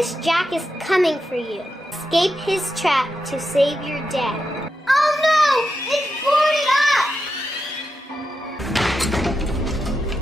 Eyeless Jack is coming for you. Escape his trap to save your dad. Oh no! It's boarded up!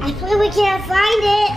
I think we can't find it.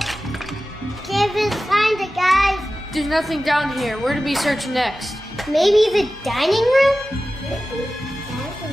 Can't even find it, guys. There's nothing down here. Where do we search next? Maybe the dining room?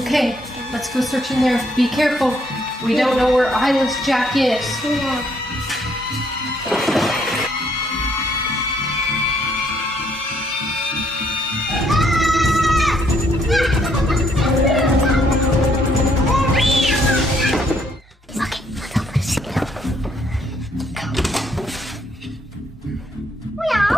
Okay, let's go search in there. Be careful. We don't know where Eyeless Jack is. Yeah.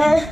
Uh,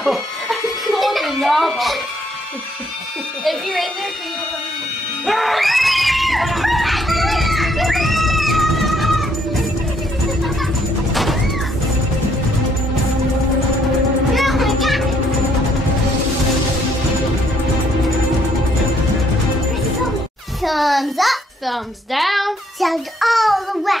Thumbs up. Thumbs down. Sounds all the way.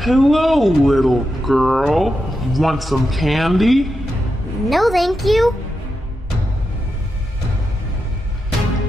Hello, little girl. You Want some candy? No, thank you.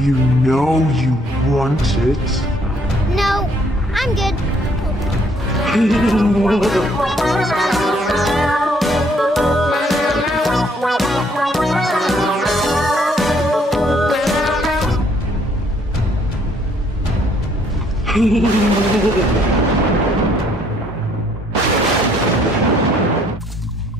You know you want it. No, I'm good. Hey,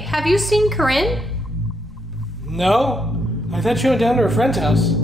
have you seen Corinne? No? I thought she went down to her friend's house.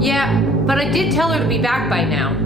Yeah, but I did tell her to be back by now.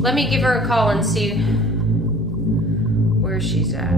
Let me give her a call and see where she's at.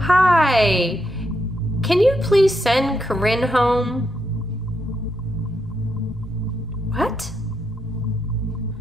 Hi. Can you please send Corinne home? What?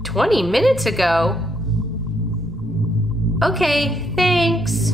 20 minutes ago? Okay, thanks.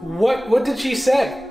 What what did she say?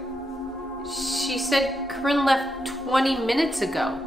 She said Corinne left 20 minutes ago.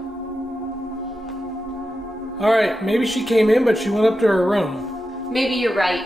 Alright, maybe she came in but she went up to her room. Maybe you're right.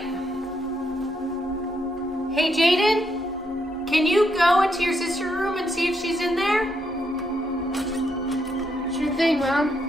Hey, Jayden, can you go into your sister's room and see if she's in there? Sure thing, Mom.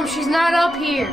Mom, she's not up here.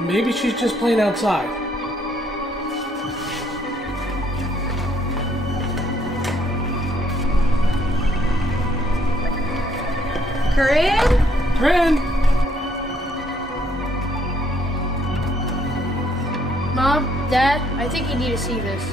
Maybe she's just playing outside. Corinne? Corinne! Mom, Dad, I think you need to see this.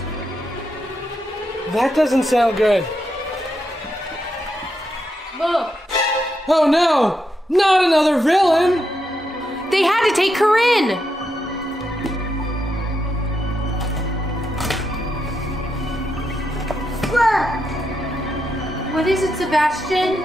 That doesn't sound good. Look. Oh no! Not another villain! They had to take Corinne! What is it, Sebastian?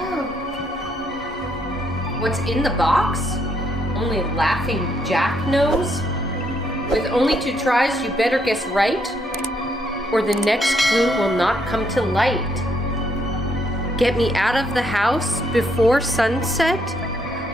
What's in the box? Only laughing Jack knows? With only two tries, you better guess right, or the next clue will not come to light. Get me out of the house before sunset,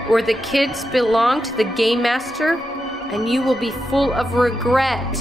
or the kids belong to the game master, and you will be full of regret.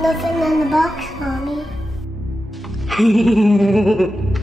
Nothing in the box, Mommy.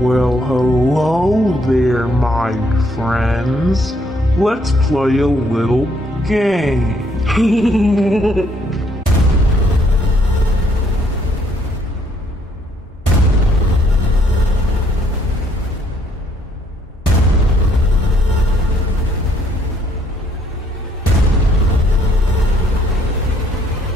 Well, hello there, my friends. Let's play a little game.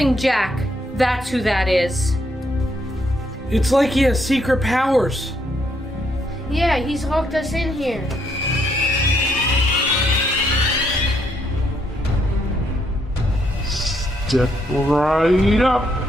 Laughing Jack. That's who that is. It's like he has secret powers. Yeah, he's hooked us in here. Step right up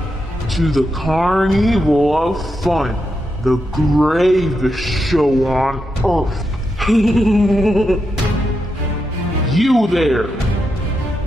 to the carnival of fun, the gravest show on earth. you there!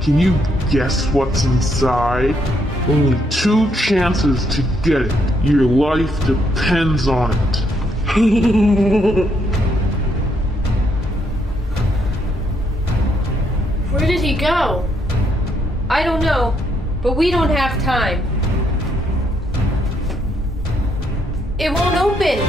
Can you guess what's inside? Only two chances to get it. Your life depends on it. Where did he go? I don't know, but we don't have time. It won't open.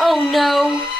Oh no.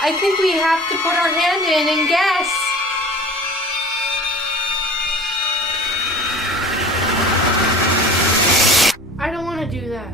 I think we have to put our hand in and guess. I don't want to do that.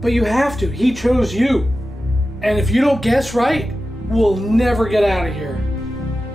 But you have to. He chose you. And if you don't guess right, we'll never get out of here.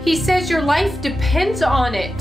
He says your life depends on it.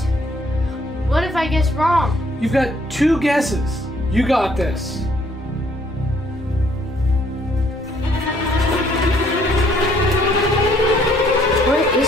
What if I guess wrong? You've got two guesses. You got this.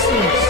This?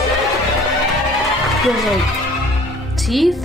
Feels like teeth?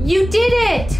You did it!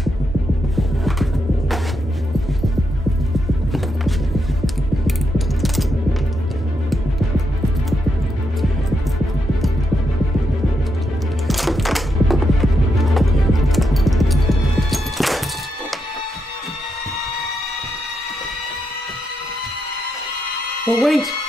But wait!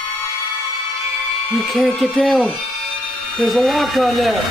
We can't get down. There's a lock on there.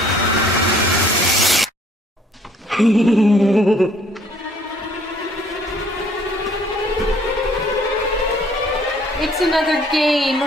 It's another game.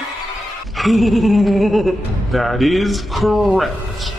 That is correct.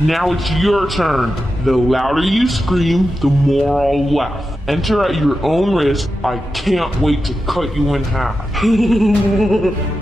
Now it's your turn. The louder you scream, the more I'll laugh. Enter at your own risk. I can't wait to cut you in half.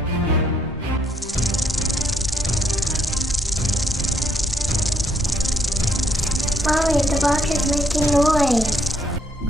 Mommy, the box is making noise.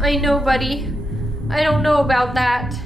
I know, buddy. I don't know about that.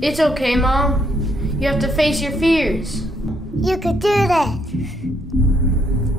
It's okay, Mom. You have to face your fears. You could do this.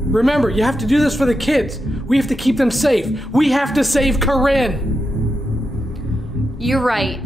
Remember, you have to do this for the kids. We have to keep them safe. We have to save Corinne. You're right.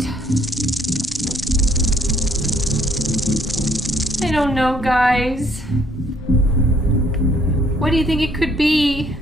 I don't know, guys. What do you think it could be?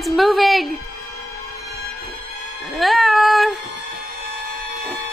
It's moving. Ah,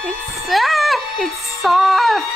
it's ah, it's soft.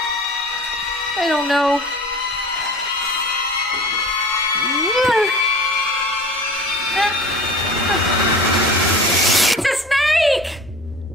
I don't know. It's a snake!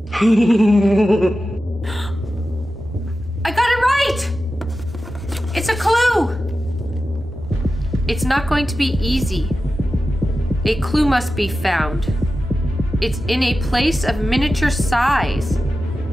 I got it right! It's a clue! It's not going to be easy. A clue must be found. It's in a place of miniature size.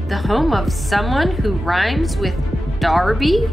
The home of someone who rhymes with Darby?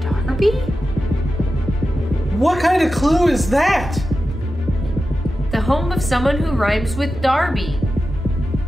Darby? What kind of clue is that? The home of someone who rhymes with Darby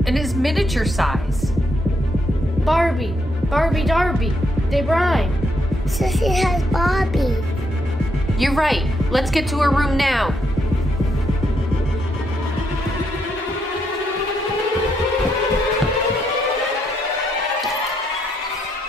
and is miniature size. Barbie, Barbie Darby. They rhyme. Sissy has Bobby. You're right. Let's get to her room now.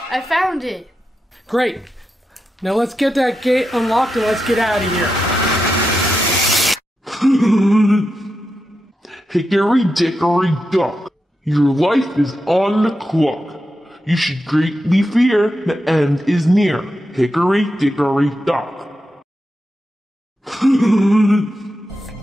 I found it. Great. Now let's get that gate unlocked and let's get out of here. Hickory dickory dock. Your life is on the clock. You should greatly fear the end is near. Hickory dickory dock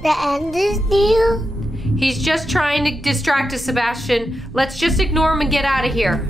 the end is near? He's just trying to distract us, Sebastian. Let's just ignore him and get out of here.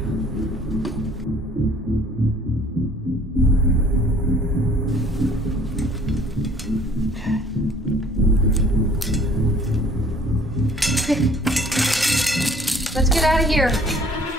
Let's get out of here.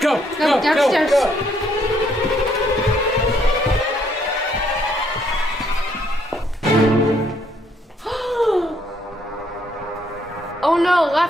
Go, go, go downstairs. Go, go.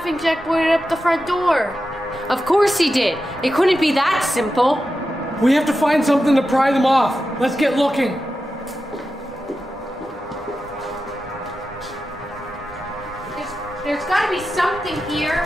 Laughing Jack boarded up the front door. Of course he did. It couldn't be that simple. We have to find something to pry them off. Let's get looking. There's, there's gotta be something here.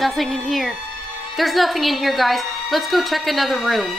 Nothing in here. There's nothing in here, guys. Let's go check another room.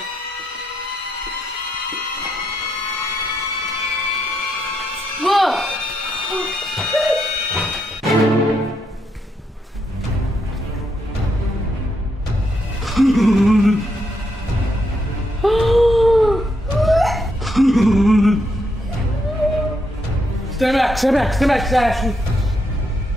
Stay back, stay back, stay back, Ashley.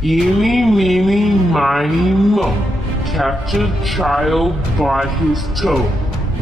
Eeny, meeny, miny, mo. Catch a child by his toe.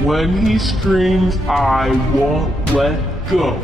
When he screams, I won't let go.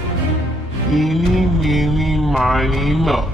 Eeny, meeny, miny, mo.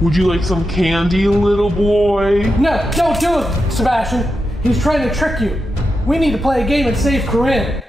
Would you like some candy, little boy? No, don't do it, Sebastian. He's trying to trick you. We need to play a game and save Corinne.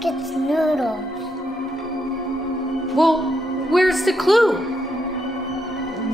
Think it's noodles. Well, where's the clue?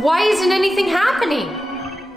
Why isn't anything happening?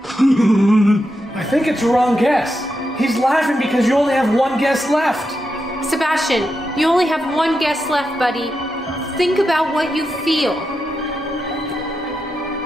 I think it's a wrong guess. He's laughing because you only have one guess left. Sebastian, you only have one guess left, buddy. Think about what you feel.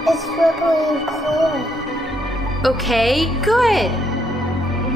It's really cold. Okay, good.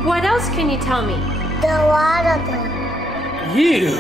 What else can you tell me? There are You.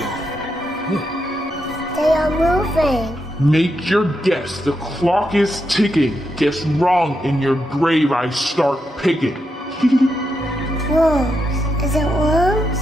They are moving. Make your guess. The clock is ticking. Guess wrong in your grave, I start picking. Worms. Is it worms?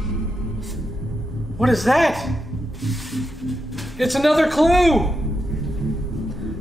What is that? It's another clue.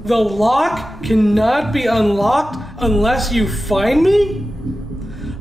The lock cannot be unlocked unless you find me?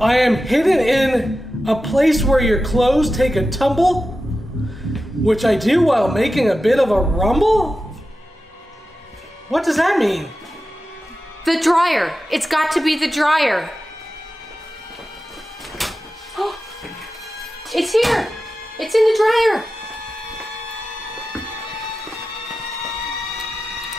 I am hidden in a place where your clothes take a tumble, which I do while making a bit of a rumble? What does that mean? The dryer. It's got to be the dryer. It's here. It's in the dryer.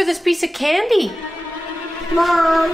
For this piece of candy. Mom.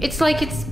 It's like it's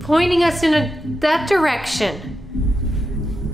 pointing us in a, that direction.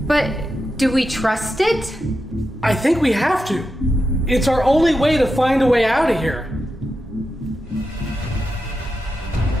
But do we trust it? I think we have to. It's our only way to find a way out of here.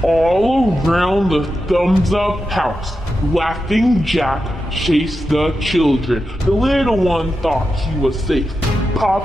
All around the thumbs up house, laughing Jack chased the children. The little one thought he was safe. Pop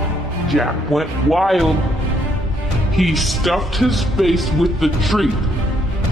Jack went wild. He stuffed his face with the treat.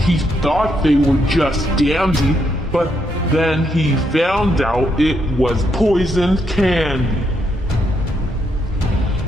He thought they were just dandy, but then he found out it was poisoned candy.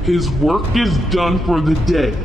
His work is done for the day.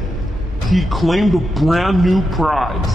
He claimed a brand new prize.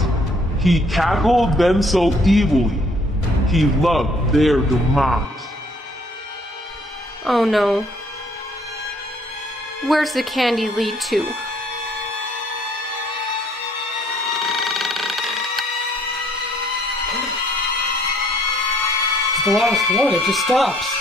He cackled then so evilly. He loved their demise. Oh no. Where's the candy lead to? It's the last one. It just stops.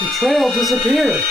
The trail disappeared.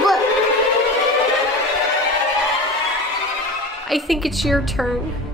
Look. I think it's your turn.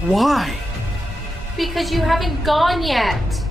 Why? Because you haven't gone yet.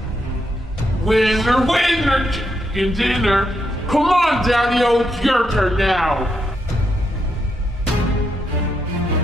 Winner, winner, chicken dinner. Come on, Daddy O, it's your turn now.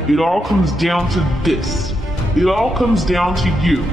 It all comes down to this. it all comes down to you.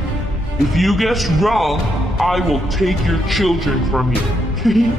If you guess wrong, I will take your children from you.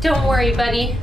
Don't worry, buddy.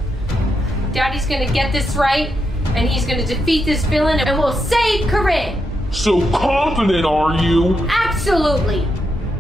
Daddy's gonna get this right, and he's gonna defeat this villain, and we'll save Corinne. so confident are you? Absolutely.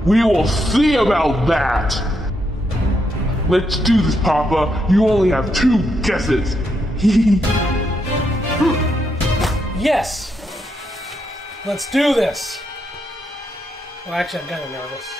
We will see about that. Let's do this, Papa. You only have two guesses. Yes. Let's do this. Well, actually, I'm kind of nervous.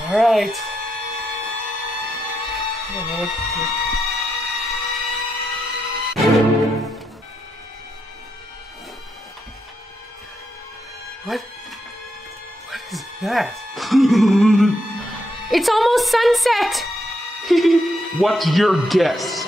All right. What What? What is that? It's almost sunset. What's your guess?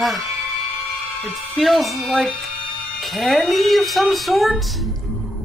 Ah, It feels like candy of some sort?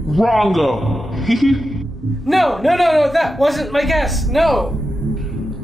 Wrongo. No, no, no, no, that wasn't my guess. No.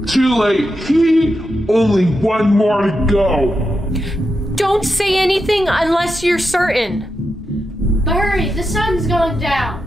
Too late. Only one more to go. Don't say anything unless you're certain. But hurry, the sun's going down.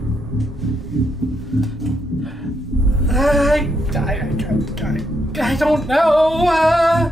I, I, I, I don't know. Uh...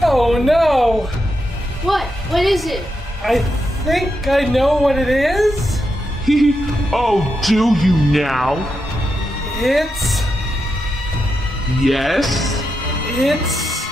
Oh no! What? What is it? I think I know what it is. oh, do you now? It's. Yes? It's.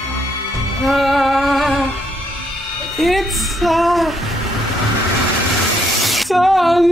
Uh. It's. Uh. Song!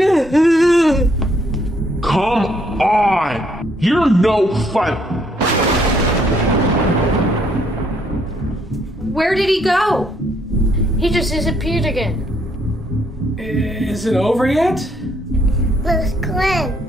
Come on! You're no fun! Where did he go? He just disappeared again. Is it over yet? Where's Glenn?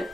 Corinne!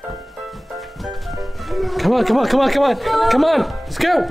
Come on, come on, come on, come on, come on, let's go.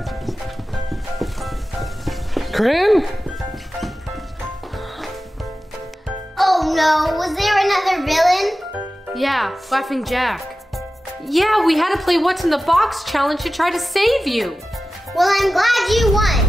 Corinne? Oh no, was there another villain? Yeah, Laughing Jack. Yeah, we had to play What's in the Box challenge to try to save you. Well, I'm glad you won.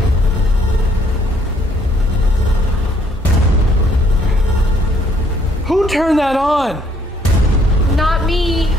Who turned that on? Not me.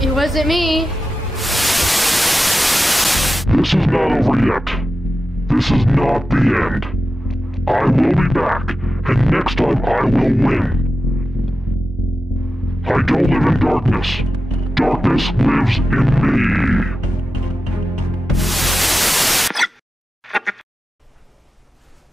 It wasn't me. This is not over yet. This is not the end. I will be back, and next time I will win. I don't live in darkness. Darkness lives in me.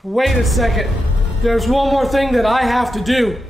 Wait a second. There's one more thing that I have to do.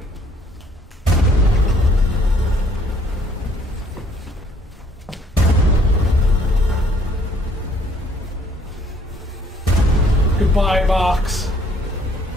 Goodbye, box.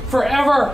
Forever.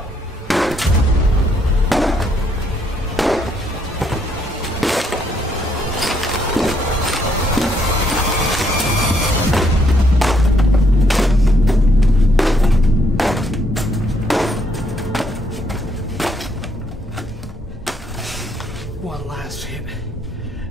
One last hit.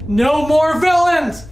No more villains!